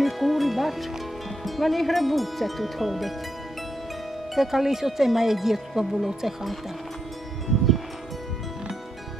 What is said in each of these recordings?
Вони кури, бач. Вони грабуться тут ходять. Це колись оце моє дітство було, це хата.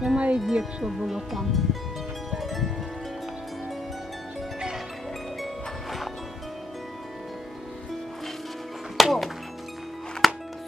Це моє дітство було там. О,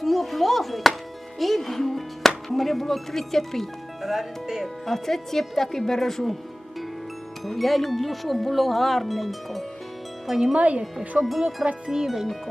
сноп ложить і б'ють. У мене було 30 Раритет. а це цеп так і бережу. Я люблю, щоб було гарненько. Понімаєте? Щоб було красивенько.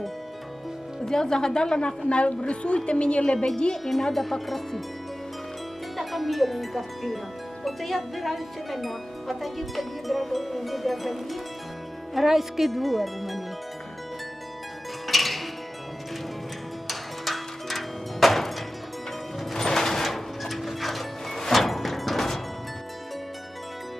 Я загадала, на, нарисуйте мені лебеді і треба покрасити. Це така міленька стира. Оце я збираю семена, а тоді тоді відра землі. Райський двор у мене.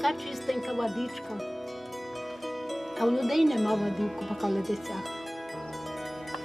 І яка чистенька водичка. А у людей нема води по колодицях.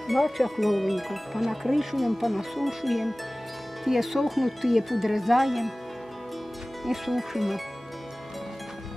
Бачу, як. Понакришуємо, понасушуємо. Ті сохнуть, ті подрізаємо і сушимо.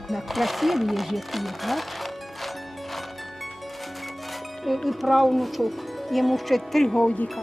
Так красиві ж які, бач? І, і правнучок, йому ще три годіка.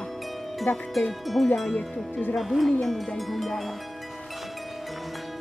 Так ти гуляє тут. Зробили йому, да й гуляє.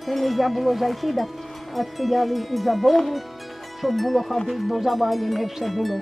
Це не можна було зайти, так відхиляли і забору, щоб було ходити, бо завалене все було.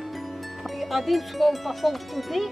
Один слов пішов туди,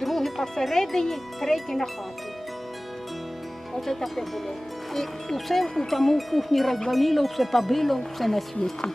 другий посередині, третій на хату. Оце таке було. І усе тому в кухні розвалило, все побило, все на світі.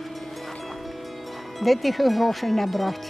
Де тих грошей набрати?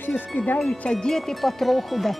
Всі скидаються, діти потроху, де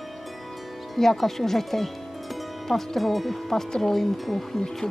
якось уже те построїмо, построїмо кухню цю.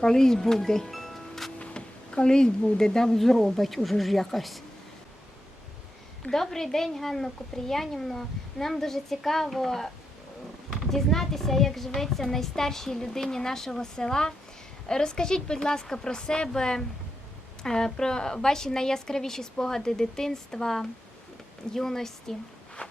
Колись буде, колись буде, да зробить уже ж якось. Добрий день, Ганно Купріянівно. Нам дуже цікаво е, дізнатися, як живеться найстаршій людині нашого села. Розкажіть, будь ласка, про себе, е, про ваші найяскравіші спогади дитинства, юності.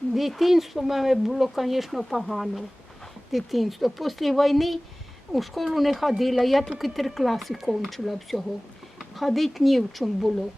Дитинство в мене було, звісно, погано. Дитинство. Після війни у школу не ходила, я тільки три класи кончила всього. Ходити ні в чому було.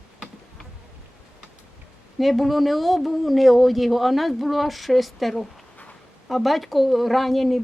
Не було ні обуву, ні одягу, а нас було аж шестеро. А батько ранений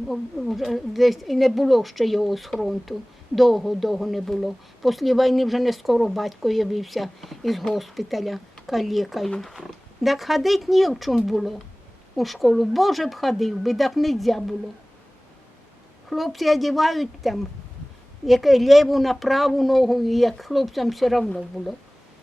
десь і не було ще його з фронту. Довго-довго не було. Після війни вже не скоро батько явився із госпіталя калекою. Так ходити ні в чому було у школу. Боже б ходив би, так не можна було. Хлопці одягають там, яке ліву на праву ногу, і як хлопцям все одно було.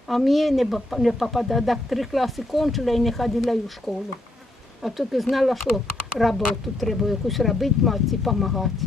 А мені не, не попадало. Так три класи кончила і не ходила у школу. А тільки знала, що роботу треба якусь робити, матці допомагати.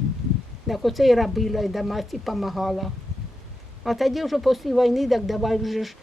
Так оце і робила, і до матці допомагала. А тоді вже після війни, так давай вже ж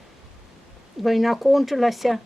війна кончилася,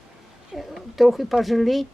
трохи пожили.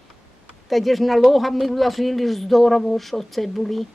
Тоді ж налогами вложили здорово, що це були.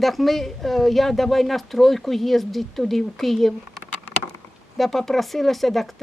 Так ми, е, я давай на стройку їздити туди, в Київ. Да попросилася, так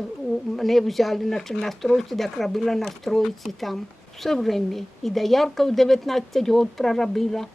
мене взяли на, на стройці, так робила на стройці там. Все время. І доярка в 19 років проробила.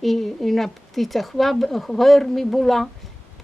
І, і на птицях фермі була,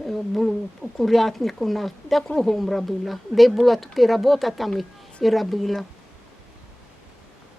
е, був курятник у нас, да кругом робила. Де була тільки робота, там і, і робила.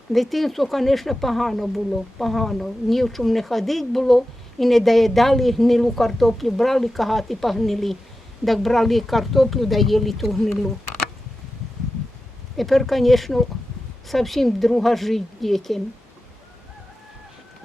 Дитинство, звісно, погано було, погано. Ні в чому не ходити було і не доїдали гнилу картоплю, брали кагати погнилі. Так брали картоплю, да їли ту гнилу. Тепер, звісно, зовсім друга жить дітям.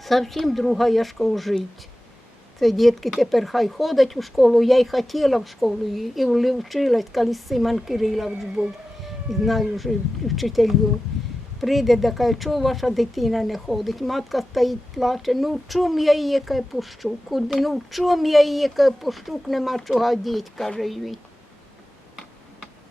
Зовсім друга я школа жить. Це дітки тепер хай ходять у школу. Я й хотіла в школу, і вчилась, коли Симон Кирилович був, знаю вже вчителю. Прийде, да каже, чого ваша дитина не ходить? Матка стоїть, плаче. Ну в чому я її каже, пущу? Куди? Ну в чому я її каже, пущу? Нема чого діть, каже їй.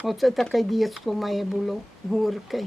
Оце таке дитинство моє було, гурке.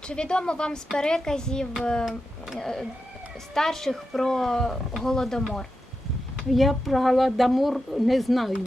Чи відомо вам з переказів е, е, старших про голодомор? Я про Голодомор не знаю.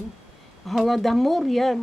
Голодомор, я,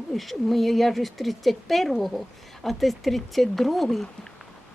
я ж з 31-го, а ти з 32-й,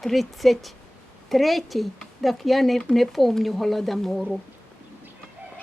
33-й, так я не, не пам'ятаю Голодомору.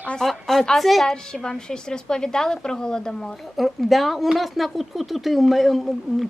А, А- а а це- старші вам щось розповідали про голодомор? Е, Да, у нас на кутку тут і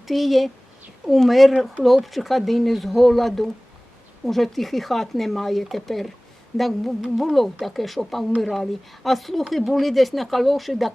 тіє, умер хлопчик один із голоду. Уже тих і хат немає тепер. Так бу- бу- було таке, що повмирали. А слухи були десь на калоші, так,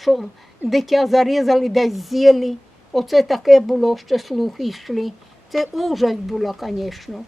що дитя зарізали, десь з'їли. Оце таке було, що слухи йшли. Це ужас було, звісно.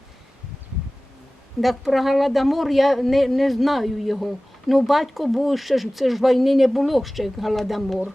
Так про голодомор я не, не знаю його. Ну, батько був ще це ж війни не було ще, голодомор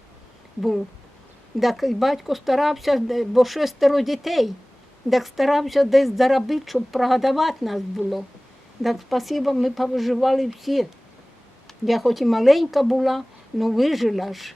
був. Так батько старався, бо шестеро дітей. Так старався десь заробити, щоб прогодувати нас було. Так спасибо, ми повиживали всі. Я хоч і маленька була, але вижила ж.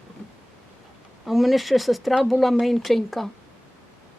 А в мене ще сестра була меншенька,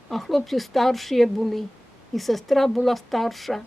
а хлопці старші були. І сестра була старша.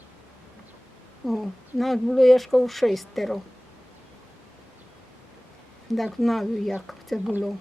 О, нас було, я ж кажу, шестеро. Так знаю, як це було.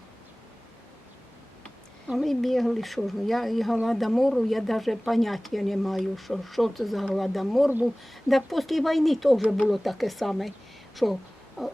А ми бігали, що ж, ну, я і голодомору, я навіть поняття не маю, що, що це за голодомор був. Так після війни теж було таке саме, що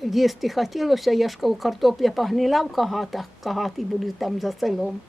їсти хотілося, я ж картопля погнила в кагатах, кагати були там за селом.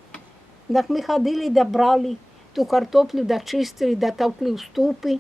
Так ми ходили, да брали ту картоплю, да чистили, да товкли в ступи,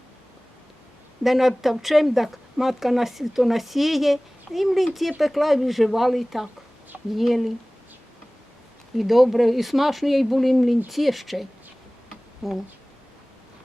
да натовчем, так матка нас то насіє, і млинці пекла і виживали так, їли. І добре, і смачні і були млинці ще. О.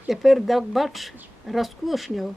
Тепер так бач, розкошньо.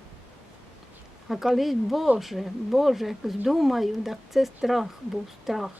А колись, Боже, Боже, як здумаю, так це страх був страх.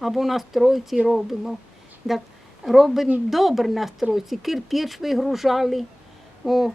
Або на стройці робимо. Так робимо добре на стройці, кирпіч вигружали. О,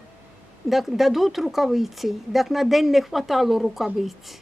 так дадуть рукавиці, так на день не хватало рукавиць.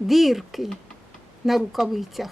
Дірки на рукавицях.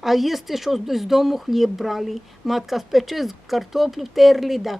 А їсти що з дому хліб брали. Матка спече з картоплю терли, да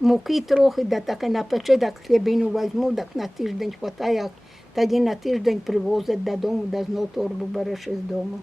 муки трохи, да таке напече, так хлібину візьму, так на тиждень хватає, тоді на тиждень привозять додому, да знов торбу береш із дому.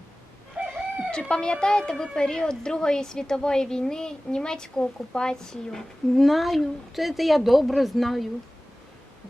Чи пам'ятаєте ви період Другої світової війни, німецьку окупацію? Знаю, це, це я добре знаю.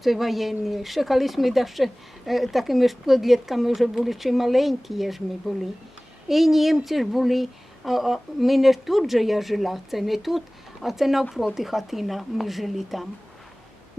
Це воєнні. Ще колись ми да ще е, такими ж підлітками вже були, чи маленькі є ж ми були. І німці ж були. А, а, ми не тут же я жила, це не тут, а це навпроти хатина ми жили там.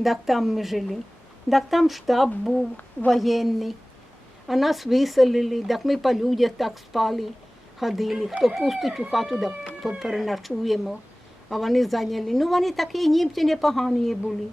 Так там ми жили. Так там штаб був воєнний. А нас виселили, так ми по людях так спали, ходили. Хто пустить у хату, так переночуємо. А вони зайняли. Ну вони такі німці непогані були.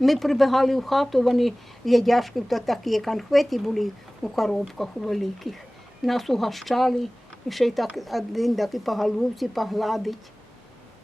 Ми прибігали в хату, вони ядяшки, то такі конфети були у коробках великих. Нас угощали, і ще й так один так і по головці погладить.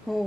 О,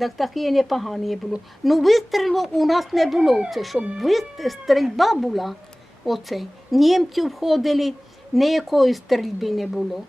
так такі непогані було. Ну вистрілу у нас не було це, щоб стрільба була. Оце. Німці входили, ніякої стрільби не було.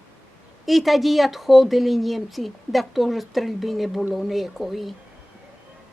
І тоді відходили німці, так теж стрільби не було ніякої.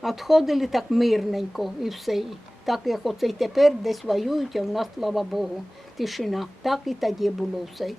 Відходили так мирненько і все. Так як оце тепер десь воюють, а в нас, слава Богу, тишина. Так і тоді було все.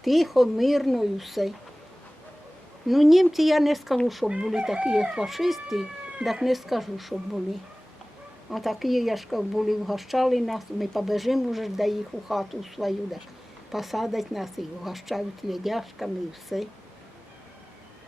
Тихо, мирно і все. Ну, німці я не скажу, щоб були такі фашисти, так не скажу, щоб були. А такі, я були, вгощали нас, ми побежимо вже до їх у хату свою, да, посадять нас і вгощають ледяшками і все.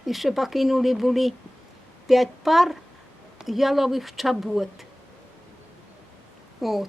І ще покинули були п'ять пар ялових чабот. От.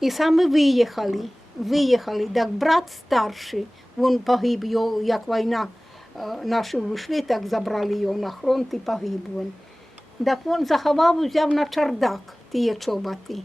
І саме виїхали. Виїхали. Так брат старший, він погиб, його, як війна наші вийшли, так забрали його на фронт і погиб він. Так він заховав, взяв на чардак ті чоботи.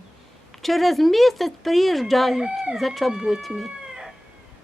Через місяць приїжджають за чоботьми,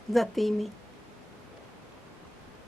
за тими.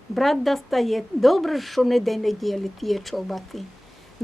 Брат достає. Добре, що не діли ті чоботи.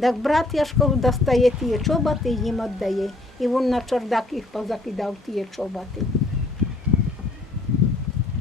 Так брат, я ж достає ті чоботи і їм віддає. І він на чордак їх позакидав ті чоботи.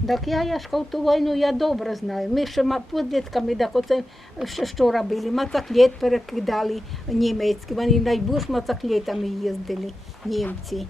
Так я, я ж ту війну я добре знаю. Ми ще підлітками, так оце ще що робили. Мацаклет перекидали німецькі. Вони найбільш мацаклетами їздили, німці.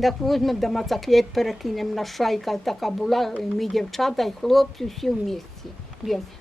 Так візьмемо до мацаклет перекинемо, на шайка така була, ми дівчата і хлопці всі в місті.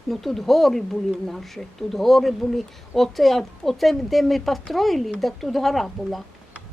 Ну тут гори були в же, тут гори були. Оце, оце де ми построїли, так тут гора була.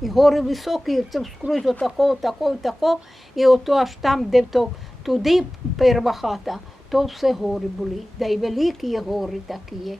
І гори високі, це вскрузь отако, отако, отако. І ото аж там, де то, туди перша хата, то все гори були. Да й великі гори такі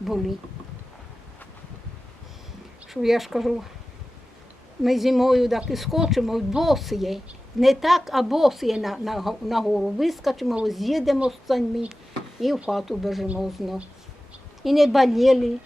були. Що я ж кажу, ми зимою так і скочимо, і бос є. Не так, а бос є на, на, на гору. Вискочимо, з'їдемо з саньми і в хату біжимо знов. І не боліли.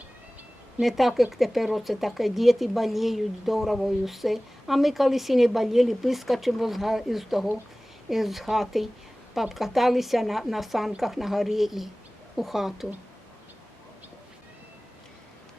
Не так, як тепер оце таке, діти боліють здорово і все. А ми колись і не боліли, вискочимо з, того, з хати, покаталися на, на санках на горі і у хату.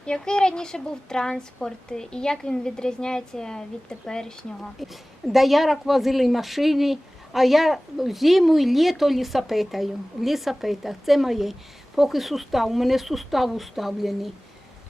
Який раніше був транспорт і як він відрізняється від теперішнього? До ярок возили машини, а я зиму і літо лісопетаю. Лісопета, це моє. Поки сустав, у мене сустав уставлений.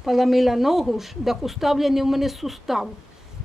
Поламила ногу ж, так уставлений у мене сустав.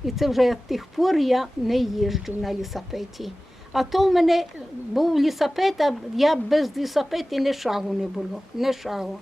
І це вже тих пор я не їжджу на лісопеті. А то в мене був лісопет, а я без лісопети не шагу не було, не шагу.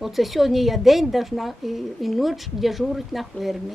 Оце сьогодні я день должна і, і ніч дежурить на фермі.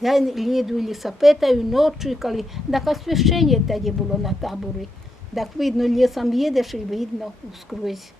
Я їду лісопетаю ночі, коли так освіщення тоді було на таборі. Так видно, лісом їдеш і видно скрізь.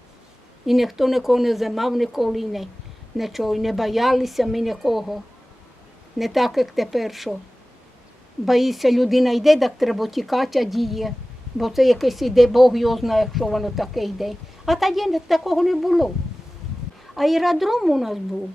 І ніхто нікого не займав ніколи, не, нічого, і не боялися ми нікого. Не так, як тепер, що боїться людина йде, так треба тікати, а діє. Бо це якесь іде, Бог його знає, якщо воно таке йде. А тоді такого не було. А аеродром у нас був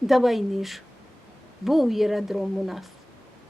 до війни ж. Був аеродром у нас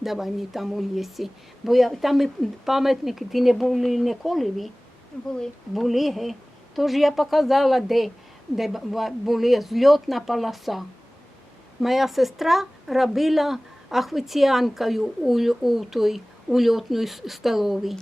до війни там у лісі. Бо я, там і пам'ятники, ті не були ніколи. ви? Були. Були, ге. Тож я показала, де, де б- були зльотна полоса. Моя сестра робила офіціанкою у, у той у льотній столовій.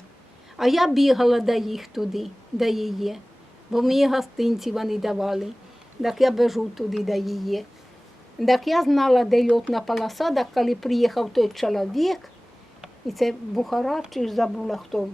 А я бігала до їх туди, до її, бо мені гостинці вони давали. Так я біжу туди до її. Так я знала, де льотна полоса, так коли приїхав той чоловік, і це Бухара, чи забула, хто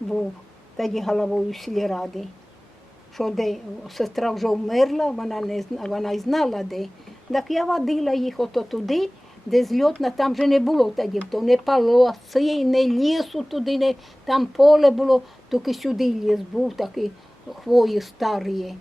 був тоді головою сільради. Що де сестра вже вмерла, вона не вона й знала де. Так я водила їх ото туди, де зльотна, там же не було тоді, то не полоси, не лісу туди, не, там поле було, тільки сюди ліс був, такі хвої старі.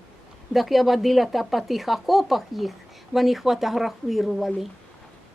Так я водила та по тих окопах їх, вони фотографували,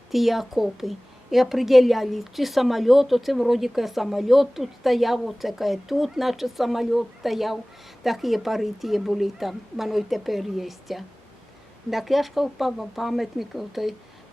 ті окопи. І определяли, чи самоліт, оце вроді самоліт тут стояв, оце тут наче самоліт стояв. Такі пари ті були там, воно й тепер є. Так я ж пам'ятник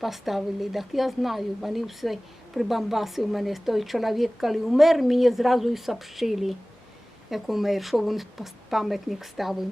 поставили, так я знаю, вони все прибамбаси у мене. Той чоловік, коли умер, мені зразу і сообщили, як умер, що він пам'ятник ставив.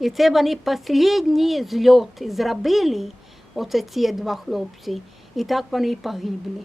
І це вони останні зльоти зробили, оце ці два хлопці, і так вони і погибли.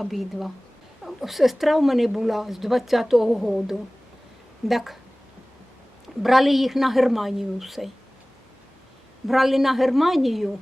Обидва. Сестра в мене була з 20-го року. Так брали їх на Германію все. Брали на Германію,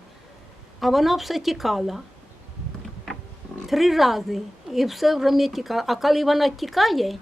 а вона все тікала. Три рази. І все время тікала. А коли вона тікає,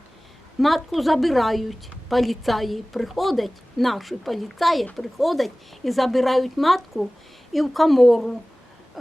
матку забирають поліцаї, приходять, наші поліцаї приходять і забирають матку і в камору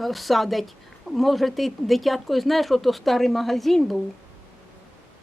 е, садять. Може, ти дитятко знаєш, ото старий магазин був,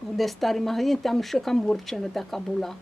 де старий магазин, там ще каморчина така була.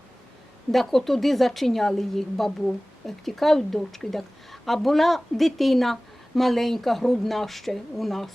Так от туди зачиняли їх бабу, тікають дочки. Так. А була дитина маленька, грудна ще у нас.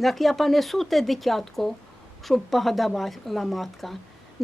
Так я понесу те дитятко, щоб погодувала матка.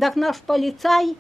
Так наш поліцай,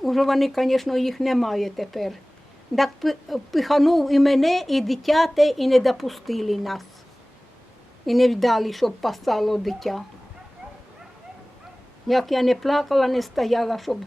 уже вони, звісно, їх немає тепер. Так пиханув і мене, і дитяте, і не допустили нас. І не вдали, щоб постало дитя. Як я не плакала, не стояла, щоб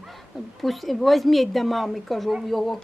візьміть до мами, кажу його,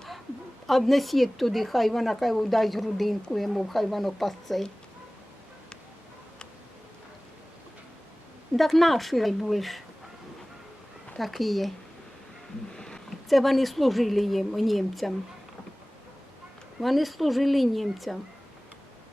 однесіть туди, хай вона хай дасть грудинку йому, хай воно пасце. Так наші більш такі є. Це вони служили їм, німцям. Вони служили німцям.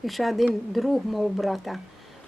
І ще один друг мого брата,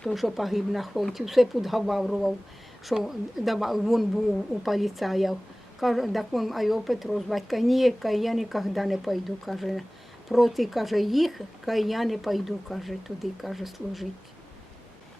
той, що погиб на фронті, все підговарював, що давав, він був у поліцаїв. Каже, так він, а його Петро з батька, ні, каже, я ніколи не пойду, каже, проти, каже, їх, каже, я не пойду, каже, туди, каже, служити.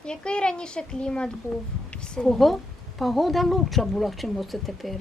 Який раніше клімат був в селі? Кого? Погода лучша була, чим оце тепер.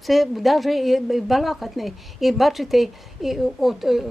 Це навіть і балакати не. І бачите, і, от, е,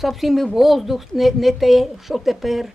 зовсім і воздух не, не те, що тепер.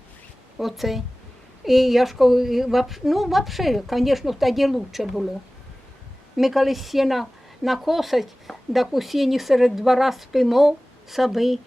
Оце. І я ж ну, взагалі, звісно, тоді лучше було. Ми коли сіна накосить, так у сіні серед двора спимо собі,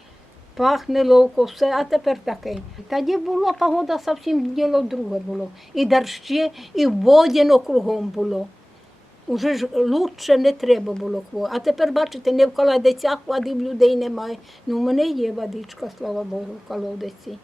пахне ловко, все, а тепер таке. Тоді була погода зовсім діло друге було. І дощі, і водяно кругом було. Уже ж лучше не треба було кво. А тепер, бачите, не в колодецях води в людей немає. Ну, в мене є водичка, слава Богу, в колодеці.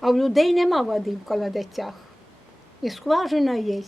А в людей нема води в колодецях. І скважина є,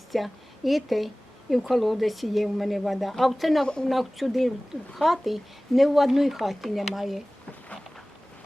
і те, і в колодеці є в мене вода. А це на, на сюди в хаті, не в одній хаті немає.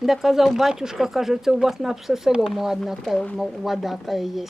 Да казав батюшка, каже, це у вас на все село одна та вода та є.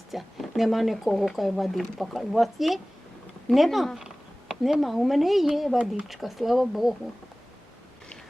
Нема нікого каже, води. Поки. У вас є? Нема. Нема. У мене є водичка, слава Богу.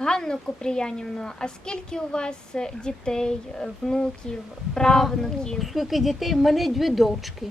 Ганно Купріянівно, а скільки у вас е, дітей, е, внуків, правнуків? А, Скільки дітей? У мене дві дочки.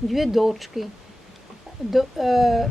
Дві дочки. До, е,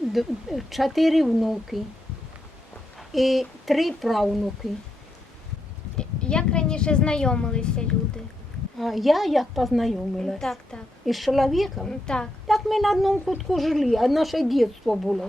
до- чотири внуки і три правнуки. Як раніше знайомилися люди? А я як познайомилась? Так, так. Із чоловіком? Так. Так ми на одному кутку жили, а наше дитинство було.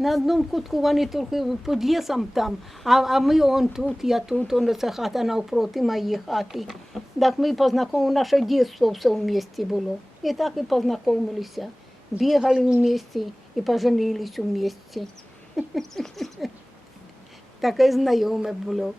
На одному кутку вони тільки під лісом там, а, а ми он тут, я тут, он це хата навпроти моєї хати. Так ми познайомилися, наше дитинство все в місті було. І так і познайомилися. Бігали в місті і поженились у місті. Таке знайоме було.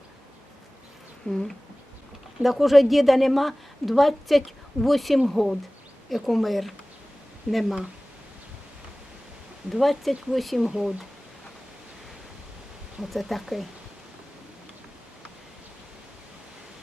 Так уже діда нема 28 год, як умер. Нема. 28 год. Оце таке.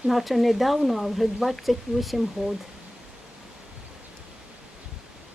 Наче недавно, а вже 28 год.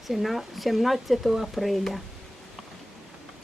17 апреля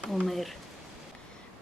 умер.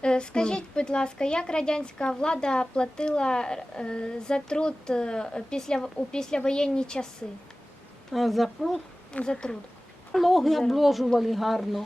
Е, Скажіть, будь ласка, як радянська влада платила е, за труд е, після у післявоєнні часи? А за про За труд. Налоги обложували гарно.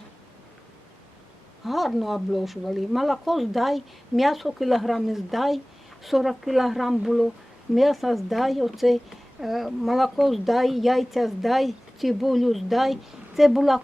Гарно обложували. Молоко здай, м'ясо кілограми здай, 40 кілограм було, м'ясо здай, оце, е, молоко здай, яйця здай, цибулю здай. Це була,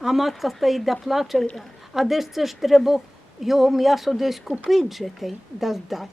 а матка стоїть да плаче, а де ж це ж треба його м'ясо десь купити же те, да здати.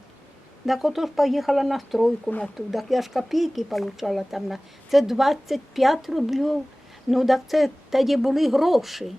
Так отож поїхала на стройку на ту. Так я ж копійки отримала там. Це 25 рублів. Ну так це тоді були гроші.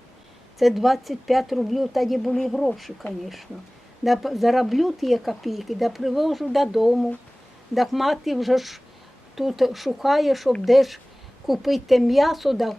Це 25 рублів тоді були гроші, звісно. Зароблю ті копійки, да привожу додому. Так мати вже ж тут шукає, щоб де ж купити м'ясо, да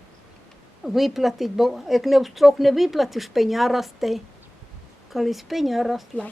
виплатити, бо як не в строк не виплатиш, пеня росте. Колись пеня росла.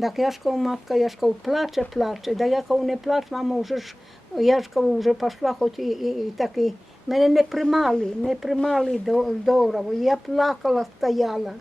Так я ж матка, я ж кажу, плаче, плаче. Да я кажу, не плач, мама, вже ж, я ж вже пішла, хоч і, і, і таки. Мене не приймали, не приймали до- здорово. Я плакала, стояла.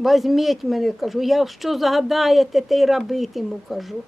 Візьміть мене, кажу, я що загадаєте, те й робитиму, кажу.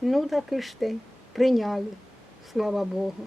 Ну так і ж те, прийняли, слава Богу.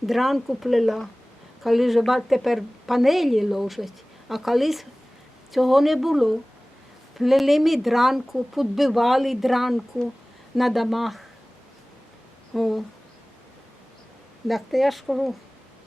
Дранку плела, коли ж тепер панелі ложать, а колись цього не було. Плели ми дранку, підбивали дранку на домах. О. Так то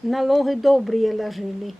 налоги добрі ложили.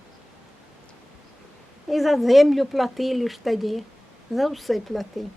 І за землю платили ж тоді, за все платили.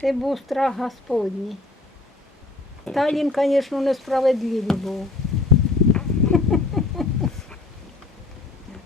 Це був страх Господній. Сталін, звісно, несправедливий був.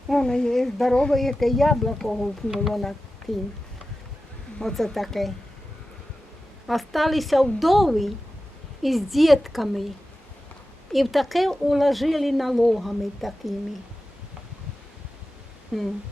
Воно є здорове, яке яблуко гупнуло на тим. Оце таке. Осталися вдови із дітками. І в таке уложили налогами такими. М.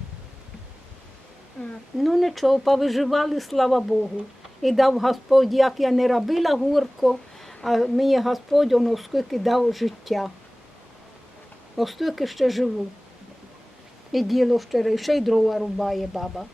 Ну нічого, повиживали, слава Богу. І дав Господь, як я не робила гурко, а мені Господь воно скільки дав життя. Остільки ще живу. І діло ще, ще й дрова рубає баба.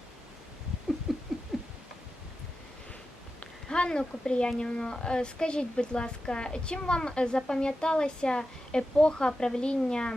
Ганно Купріянівно, е, скажіть, будь ласка, чим вам е, запам'яталася епоха правління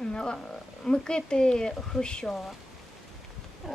е, Микити Хрущова?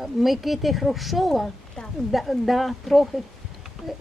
Микити Хрущова, Так. да, да, трохи.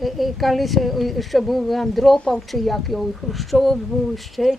е, е, Колись е, ще був Андропов, чи як його, і Хрущов був ще.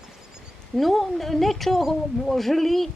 Ну, нічого, жили.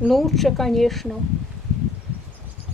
Лучше, звісно,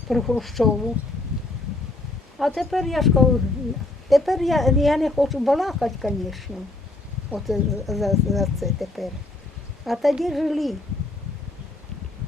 при Хрущову. А тепер я ж кажу, тепер я, я не хочу балакати, звісно. Оце за, за, це тепер. А тоді жили.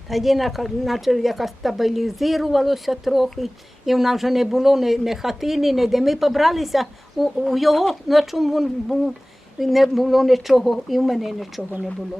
Тоді на- наче якось стабілізувалося трохи, і в нас вже не було ні, ні хатини, ні де ми побралися у, у його, на чому він був, не було нічого, і в мене нічого не було.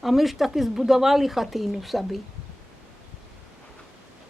А ми ж таки збудували хатину собі.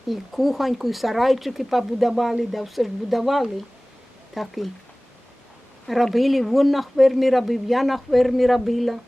І кухоньку, і сарайчики побудували, да все ж будували такі. Робили, він на фермі робив, я на фермі робила.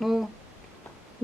О.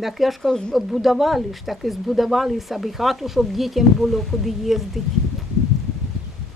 Так я ж кажу, будували ж таки, збудували собі хату, щоб дітям було куди їздити.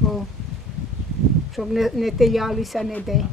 О. Щоб не, не таялися ніде.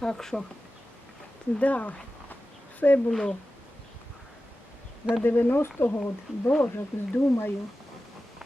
Так що, да, все було. За 90 год, Боже, думаю.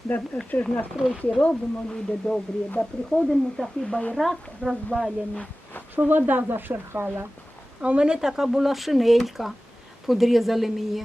Да, ще ж на стройці робимо, люди добрі, да приходимо такий байрак розвалений, що вода зашерхала. А в мене така була шинелька, подрізали мені.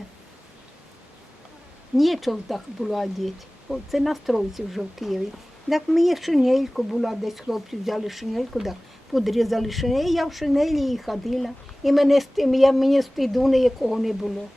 Нічого так було одіти. Це на стройці вже в Києві. Так мені шинельку була, десь хлопці взяли шинельку, так подрізали шинель, я в шинелі і ходила. І мене, з тим- я, мені стиду ніякого не було,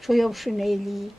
що я в шинелі.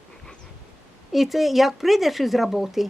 І це як прийдеш із роботи,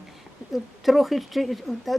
трохи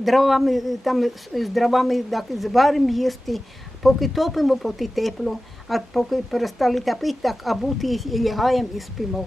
дровами, там з дровами так, зваримо їсти, поки топимо, поки тепло, а поки перестали топити, так а бути і лягаємо і спимо,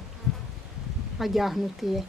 одягнуті.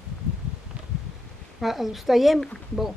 А встаємо, бо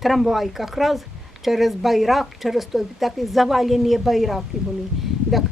трамвай якраз через байрак, через той такі завалені байраки були. Так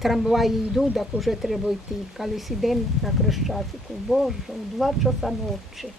трамваї йдуть, так вже треба йти. Колись ідемо на Хрещатику, боже, у два часа ночі.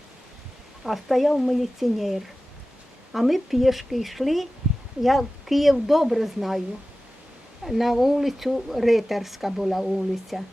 А стояв міліціонер. А ми пішки йшли, я Київ добре знаю. На вулицю Ритерська була вулиця.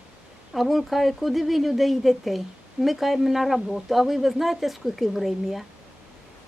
А він каже, куди ви люди йдете? Ми кажемо на роботу. А ви, ви знаєте, скільки врем'я?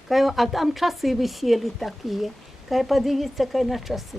А там часи висіли такі. Каже, подивіться каже, на часи.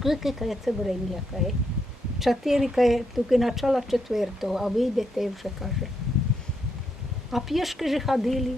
Скільки каже, це врем'я? Каже. Чотири, каже, тільки начало четвертого, а ви йдете вже, каже. А пішки ж ходили.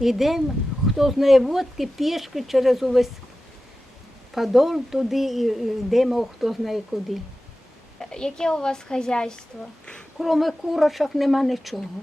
Йдемо, хто знає водки, пішки через увесь подол туди і йдемо, хто знає куди. Яке у вас хазяйство? Кроме курочок нема нічого.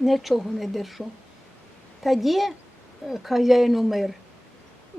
Нічого не держу. Тоді хазяїн умер.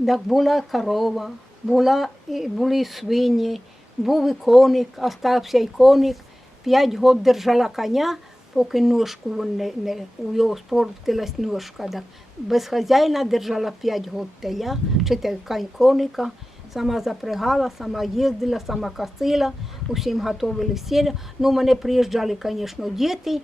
Так була корова, була, були свині, був і коник, остався і коник. П'ять років держала коня, поки ножку не, не, у його спортилась ножка. Так. Без хазяїна держала п'ять років теля, чи те коника. Сама запрягала, сама їздила, сама косила, усім готували сіно. Ну, мене приїжджали, звісно, діти,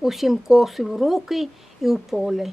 усім коси в руки і в поле.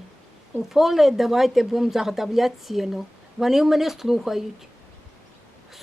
У поле давайте будемо заготовляти сіно. Вони мене слухають.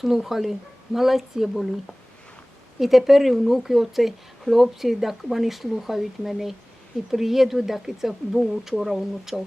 Слухали, молодці були. І тепер і внуки, оце хлопці, так вони слухають мене. І приїду, так і це був вчора внучок.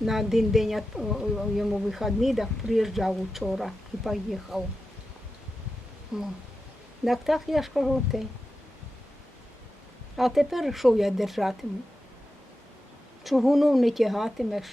На один день йому вихідний, так приїжджав вчора і поїхав. О. Так так я ж кажу те. А тепер що я держатиму? Чугуну не тягатимеш,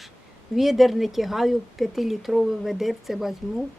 відер не тягаю, п'ятилітрове ведерце візьму,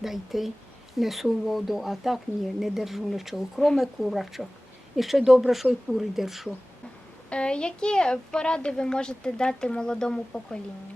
дайте, несу воду, а так ні, не держу нічого, кроме курочок. І ще добре, що й кури держу. Е, Які поради ви можете дати молодому поколінню?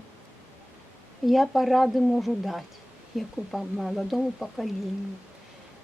Я пораду можу дати, яку по молодому поколінню.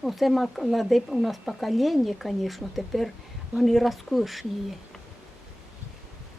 Оце молоде у нас покоління, звісно, тепер вони розкошує.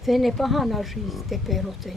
Це непогана життя тепер оце.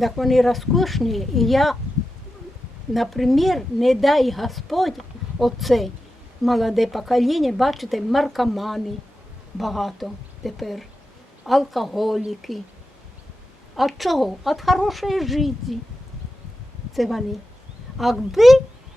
Так вони розкошні, і я, наприклад, не дай Господь оце, молоде покоління, бачите, наркомани багато тепер, алкоголіки. От чого? От хорошої житті. Це вони. А якби,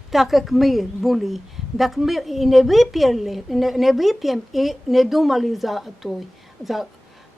так як ми були, так ми і не вип'яли, не, не вип'ємо і не думали за той, за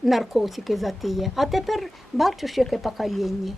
наркотики за тіє. А тепер бачиш, яке покоління.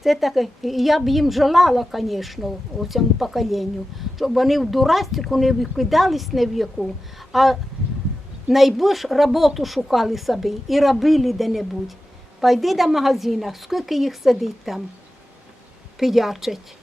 Це таке, я б їм желала, звісно, у цьому поколінню, щоб вони в дурастику не викидались ні в яку, а найбільш роботу шукали собі і робили де-небудь. Пойди до магазина, скільки їх сидить там, п'ячать.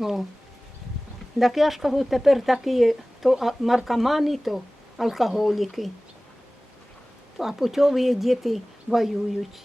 О. Так я ж кажу, тепер такі то наркомани, то алкоголіки. А путьові діти воюють.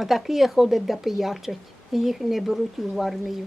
А такі ходять да пиячать. І їх не беруть у армію.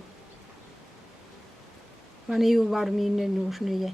Вони в армії не нужні.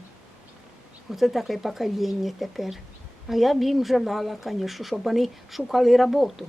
Оце таке покоління тепер. А я б їм желала, звісно, щоб вони шукали роботу.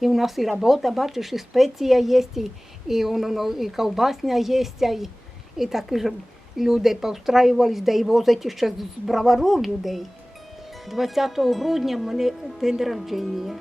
І у нас і робота, бачиш, і спеція є, і, і, і ковбасня є, і, і такі ж люди повстраювались, да і возять ще з бровару людей. 20 грудня в мене день народження.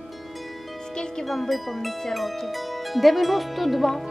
Скільки вам виповниться років? 92.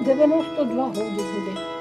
92 роки буде.